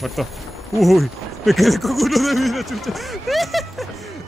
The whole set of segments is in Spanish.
Muerto. Uy, me quedé con uno de vida, chucha.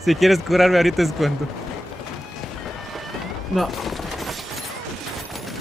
si quieres curarme ahorita es cuando. No.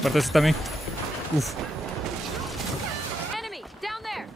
Muerto ese también. Uf. Enemy, down there.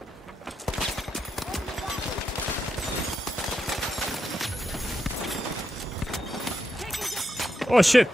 Oh shit.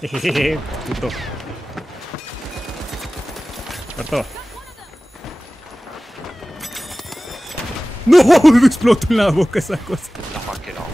Jejeje, puto. Muerto. No, me explotó en la boca esa cosa. Knock it off.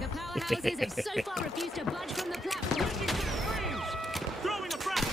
The powerhouses have so far refused to budge from the platform. Throwing a frag.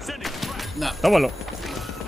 Sending frag. No. Tómalo.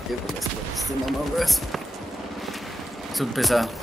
Qué molesto. Mamá, weas. Es un pesado.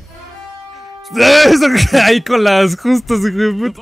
ahí con las justas, again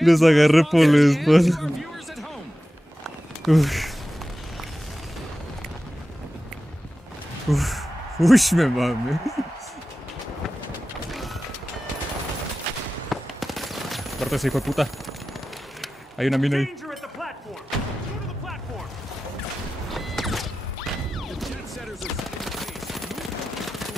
Les agarré por la espalda. Uf. Uf. Uy, me mame. Corta ese hijo de puta. Hay una mina ahí.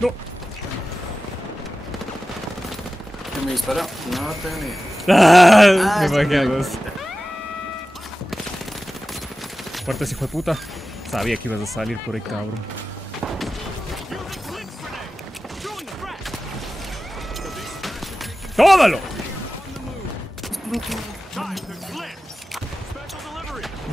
No. ¿Qué me disparó? No tengo ni idea. Ah, me a dos. hijo de puta. Sabía que ibas a salir por ahí, cabrón. ¡Tómalo!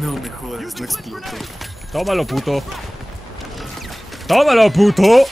No me jodas, no explotó. ¡Tómalo, puto! ¡Tómalo, puto!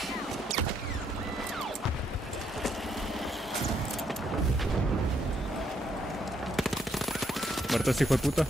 Muerto ese hijo de puta.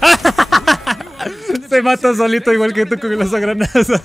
Se mata solito igual que tú con las granadas.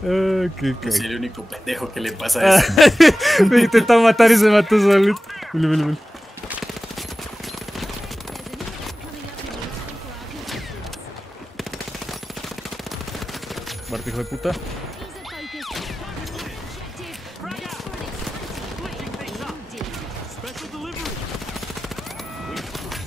Ah, qué Soy cague. el único pendejo que le pasa eso. Me intentó matar y se mató solito. A. Muerto hijo de puta.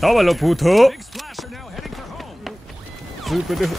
¡Tómalo, puto! Sí, pendejo.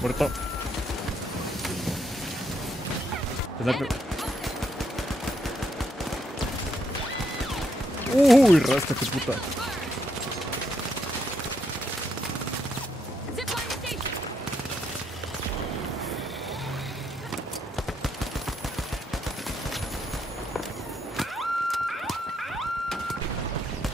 Muerto. Uy, rástate, puta.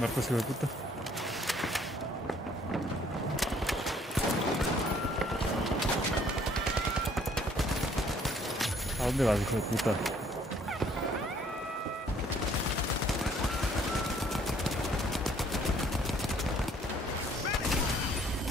Muerto, hijo de puta. ¿A dónde vas, hijo de puta?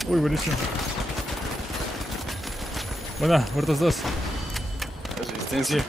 Uy, buenísimo. Buena, muertos dos. Resistencia.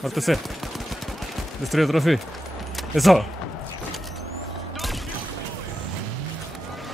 Muerto ese. Destruye trofeo. Eso.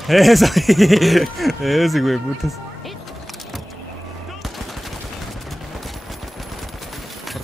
Eso. Eso, güey, putas.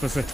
Muerto ese.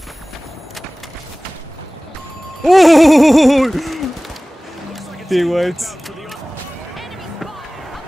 ¡Uy! T-Whites. Enemy spot up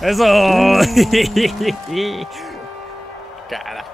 there. ¡Eso! Cara.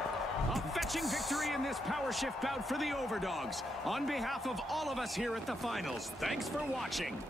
Shift bout for the Overdogs. On behalf of all of us here at the finals, thanks for watching.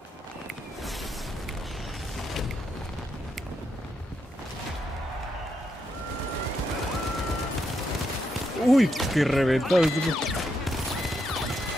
Uy, qué reventado este.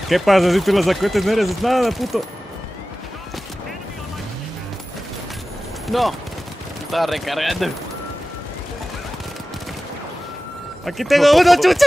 ¿Qué pasa si tú lo sacuetes? No eres nada, puto. No. Estaba recargando. Aquí tengo uno, chucha.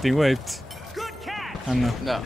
Good catch! Ah, no. No.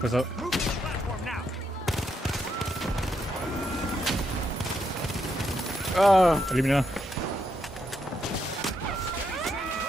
Pasó. Platform now. Ah. Eliminado.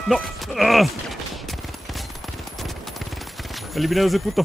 No. Ah. Eliminado ese puto.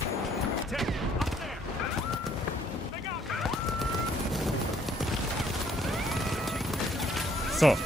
So.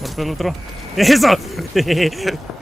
Muerto el otro. ¡Eso!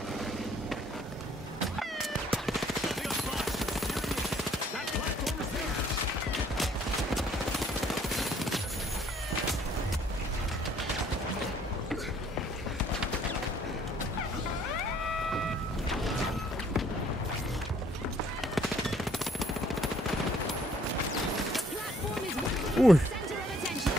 Uy. center of attention.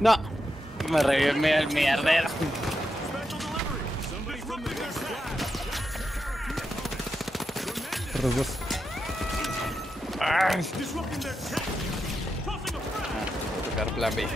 No. Me reviví el mierdero. Otros dos. Disrupting their tech. Tossing a frag. Tocar plan B.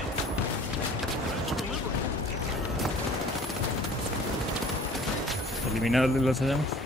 Eliminado el de las llamas.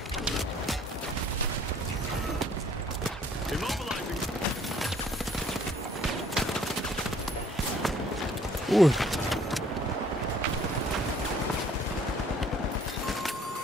Uy.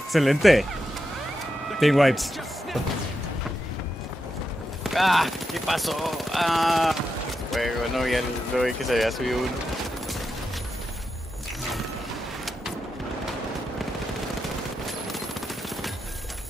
Excelente. Team wipes. Ah, ¿qué pasó? Ah, juego, no vi, el, no vi que se había subido uno.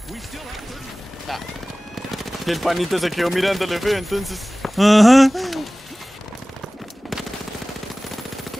We still have 30 Ah. Y el panito se quedó mirándole feo, entonces. Ajá. The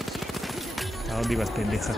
chances have been on the ¿A dónde ibas, pendeja?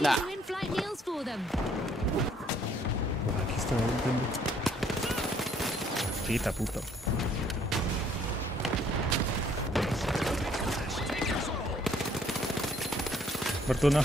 Nah. Por aquí está el pendejo. Quita, puto. Uno.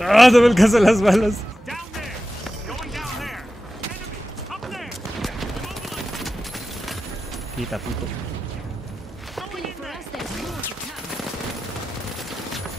¡Ah! No me alcanzan las balas. Down there.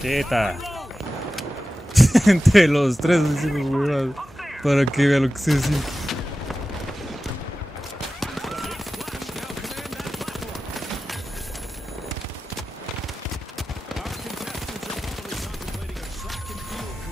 Quita. Entre los tres. Para que vea lo que se dice.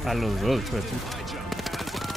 A los dos, pues.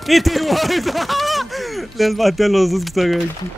¡Y te Les maté a los dos que están aquí.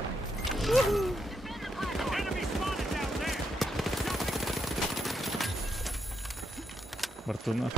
Muerto uno.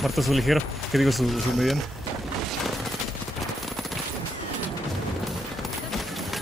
Muerto su ligero. ¿Qué digo? Su, su mediano.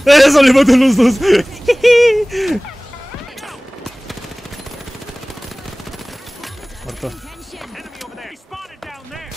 ¡Eso! ¡Le maté a los dos! Muerto. Tension. Enemy over there. Spotted down there.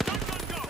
Stun gun go.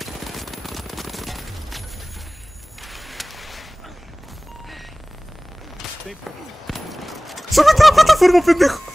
¡Súbete a la plataforma, pendejo!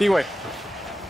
Sí, güey.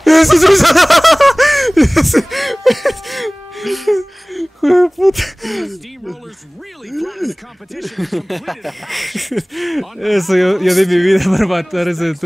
¡Eso yo, yo di mi vida para matar ese. This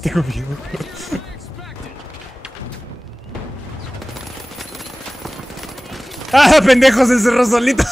Tengo miedo. ¡Ah, pendejo! Se encerró solito.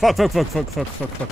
Fuck, fuck, fuck, fuck, fuck, fuck, fuck.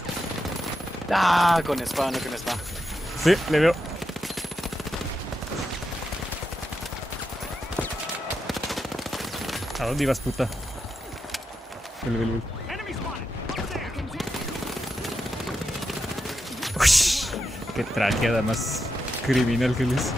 Ah, con espada, no con espada. Sí, le veo. ¿A dónde ibas, puta? There. Ush, qué trajeada más criminal que les.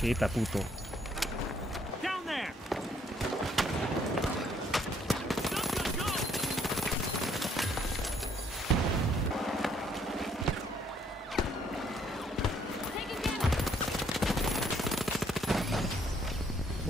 Quita, puto.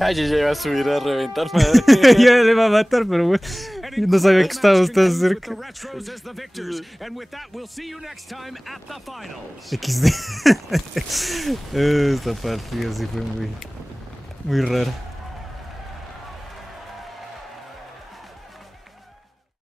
Ay, yo llegué a subir a reventar, madre. ya le va a matar, pero bueno. Yo no sabía que estabas tan cerca. XD. Esta partida sí fue muy. Muy rara.